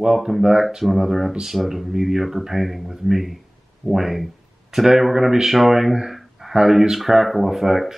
welcome back to another episode of Mediocre Painting with me, Wayne. Today we're going to be showing how to use Crackle Effect.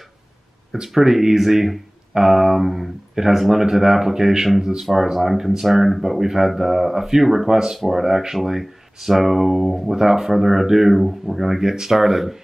It's pretty easy. Um, it has limited applications as far as I'm concerned, but we've had uh, a few requests for it actually. So without further ado, we're going to get started.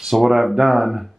So what I've done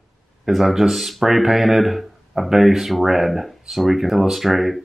is I've just spray painted a base red so we can illustrate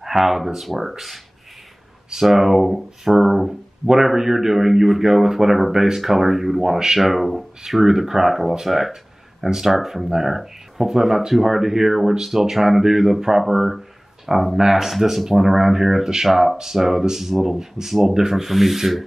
how this works. So for whatever you're doing, you would go with whatever base color you would want to show through the crackle effect and start from there. Hopefully I'm not too hard to hear. We're still trying to do the proper uh, mass discipline around here at the shop. So this is a little, this is a little different for me too.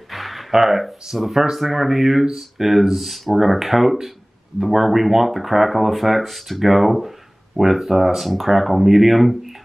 All right, so the first thing we're gonna use is we're gonna coat the, where we want the crackle effects to go with uh, some crackle medium.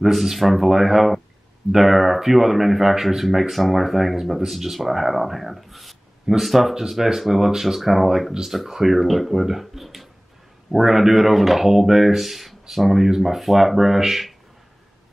This is from Vallejo. There are a few other manufacturers who make similar things, but this is just what I had on hand. And this stuff just basically looks just kind of like just a clear liquid. We're gonna do it over the whole base. So I'm gonna use my flat brush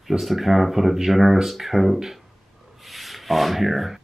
just to kind of put a generous coat on here.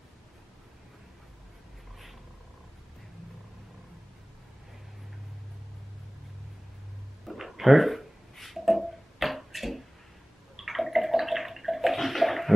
Okay.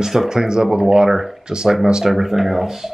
This stuff cleans up with water, just like most everything else.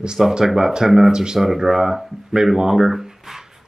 This stuff take about 10 minutes or so to dry, maybe longer.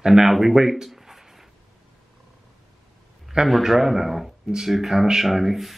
And now we wait. And we're dry now. You see it kind of shiny.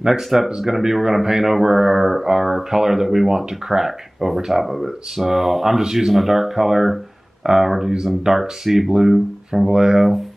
Next step is gonna be we're gonna paint over our, our color that we want to crack over top of it. So I'm just using a dark color. Uh, we're using dark sea blue from Vallejo.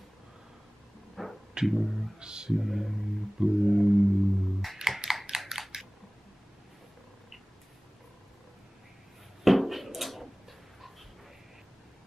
Dark sea blue.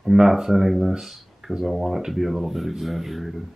I'm not thinning this because I want it to be a little bit exaggerated.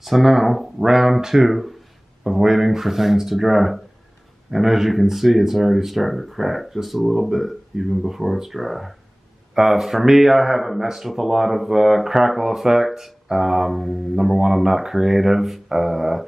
So now, round two of waiting for things to dry. And as you can see, it's already starting to crack just a little bit, even before it's dry. Uh, for me, I haven't messed with a lot of uh, crackle effect. Um, number one, I'm not creative. Uh,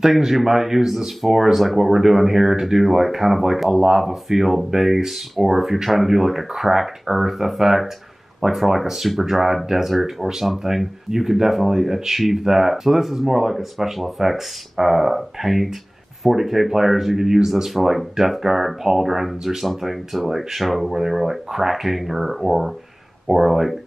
things you might use this for is like what we're doing here to do like kind of like a lava field base, or if you're trying to do like a cracked earth effect, like for like a super dry desert or something, you could definitely achieve that. So this is more like a special effects uh, paint. 40k players, you could use this for like Death Guard pauldrons or something to like show where they were like cracking or or or like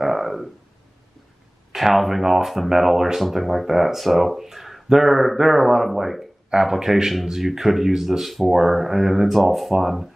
uh, calving off the metal or something like that. So there there are a lot of like applications you could use this for, and it's all fun.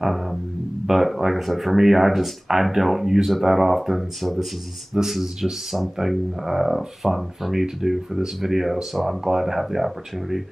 Um, but like I said, for me, I just I don't use it that often, so this is this is just something uh, fun for me to do for this video. So I'm glad to have the opportunity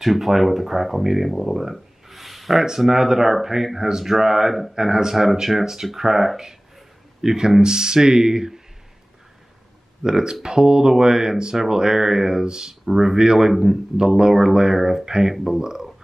to play with the crackle medium a little bit. All right, so now that our paint has dried and has had a chance to crack, you can see that it's pulled away in several areas, revealing the lower layer of paint below.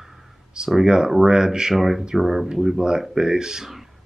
So we got red showing through our blue-black base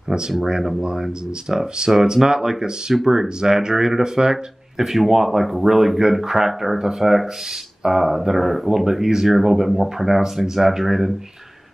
and some random lines and stuff. So it's not like a super exaggerated effect. If you want like really good cracked earth effects, uh, that are a little bit easier, a little bit more pronounced and exaggerated.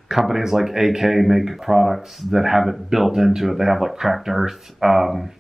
Companies like AK make products that have it built into it. They have like cracked earth um,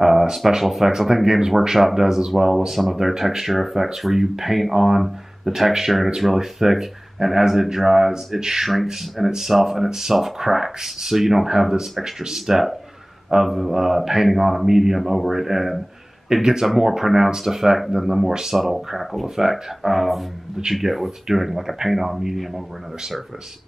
uh, special effects. I think Games Workshop does as well with some of their texture effects where you paint on the texture and it's really thick. And as it dries, it shrinks in itself and itself cracks. So you don't have this extra step of uh, painting on a medium over it and it gets a more pronounced effect than the more subtle crackle effect um, that you get with doing like a paint on medium over another surface.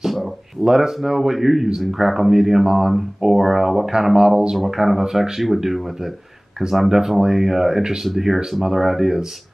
So let us know what you're using crackle medium on or uh, what kind of models or what kind of effects you would do with it because I'm definitely uh, interested to hear some other ideas.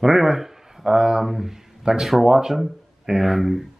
But anyway, um, thanks for watching and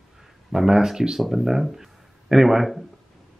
my mask keeps slipping down. Anyway,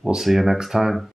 we'll see you next time.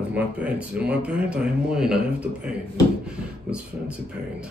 Have my paint. See my paint? I am Wayne. I have the paint. It's fancy paint.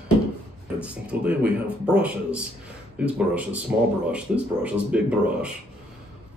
It's, today we have brushes. This brush is small brush. This brush is big brush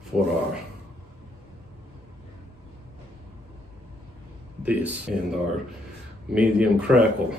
for our this and our medium crackle,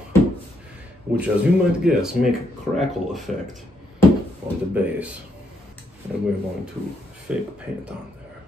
which as you might guess make a crackle effect on the base. And we're going to fake paint on there.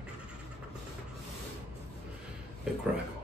A crackle.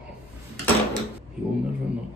He will never know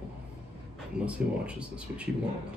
unless he watches this, which he won't.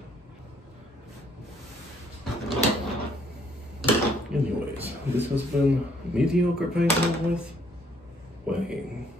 Anyways, this has been mediocre painting with Wayne.